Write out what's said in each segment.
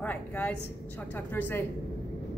All right, guys, Chalk Talk Thursday.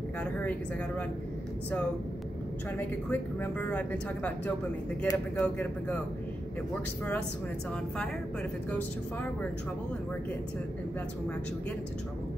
I gotta hurry because I gotta run. So, trying to make it quick. Remember, I've been talking about dopamine, the get up and go, get up and go. It works for us when it's on fire, but if it goes too far, we're in trouble and we're getting to, and that's when we actually get into trouble.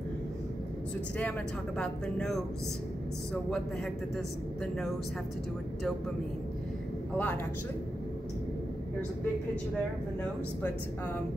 So today I'm gonna talk about the nose. So what the heck does the nose have to do with dopamine? A lot, actually. There's a big picture there of the nose, but um,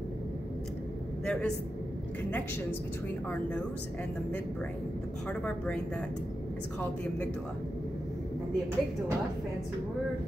there is connections between our nose and the midbrain, the part of our brain that is called the amygdala. And the amygdala, fancy word,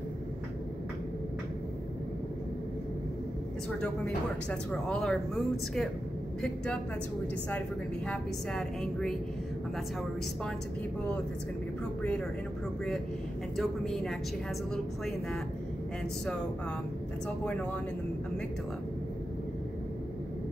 is where dopamine works. That's where all our moods get picked up. That's where we decide if we're going to be happy, sad, angry. Um, that's how we respond to people, if it's going to be appropriate or inappropriate. And dopamine actually has a little play in that. And so um, that's all going on in the amygdala.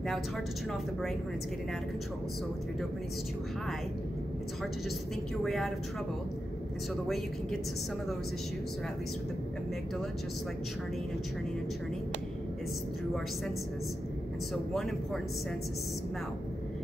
Now it's hard to turn off the brain when it's getting out of control. So if your dopamine is too high, it's hard to just think your way out of trouble. And so the way you can get to some of those issues, or at least with the amygdala, just like churning and churning and churning, is through our senses. And so one important sense is smell.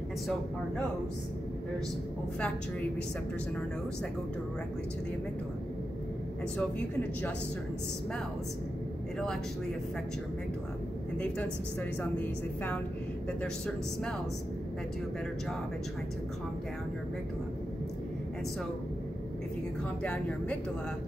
And so our nose, there's olfactory receptors in our nose that go directly to the amygdala. And so if you can adjust certain smells, it'll actually affect your amygdala. They've done some studies on these. They found that there's certain smells that do a better job at trying to calm down your amygdala. And so if you can calm down your amygdala,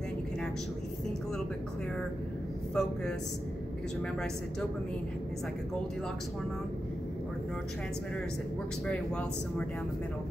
then you can actually think a little bit clearer, focus, because remember I said dopamine is like a Goldilocks hormone or neurotransmitters. It works very well somewhere down the middle.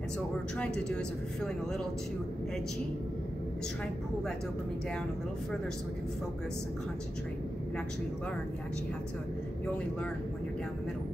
And so what we're trying to do is if you're feeling a little too edgy, is try and pull that dopamine down a little further so we can focus and concentrate and actually learn. You actually have to, you only learn when you're down the middle.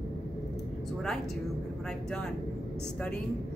So what I do and what I've done studying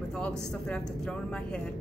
with all the stuff that I have to throw in my head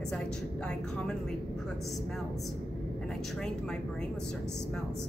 is I, I commonly put smells and I trained my brain with certain smells.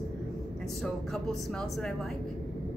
And so a couple of smells that I like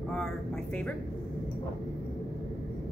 are my favorite,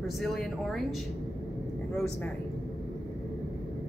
Brazilian orange and rosemary.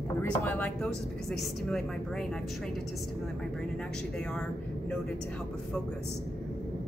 And the reason why I like those is because they stimulate my brain. I've trained it to stimulate my brain, and actually they are noted to help with focus.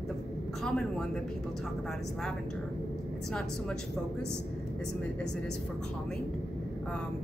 The common one that people talk about is lavender. It's not so much focus as, it is for calming, um,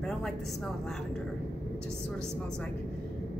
but I don't like the smell of lavender. It just sort of smells like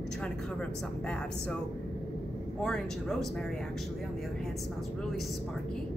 you're trying to cover up something bad. So orange and rosemary actually, on the other hand, smells really sparky.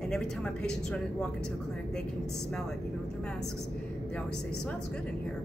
And every time my patients run and walk into the clinic, they can smell it, even with their masks. They always say, smells good in here.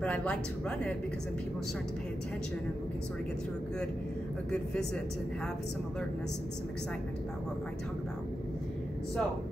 But I like to run it because then people start to pay attention and we can sort of get through a good, a good visit and have some alertness and some excitement about what I talk about. So,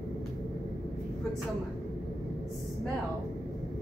put some smell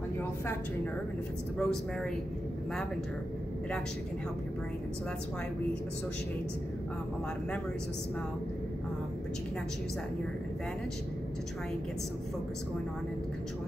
on your olfactory nerve, and if it's the rosemary and lavender, it actually can help your brain. And so that's why we associate um, a lot of memories with smell, um, but you can actually use that in your advantage to try and get some focus going on and. So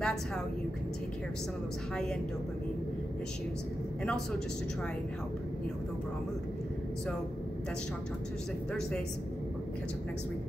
that's how you can take care of some of those high-end dopamine issues, and also just to try and help, you know, with overall mood. So that's Chalk Talk Tuesday, Thursdays. We'll catch up next week.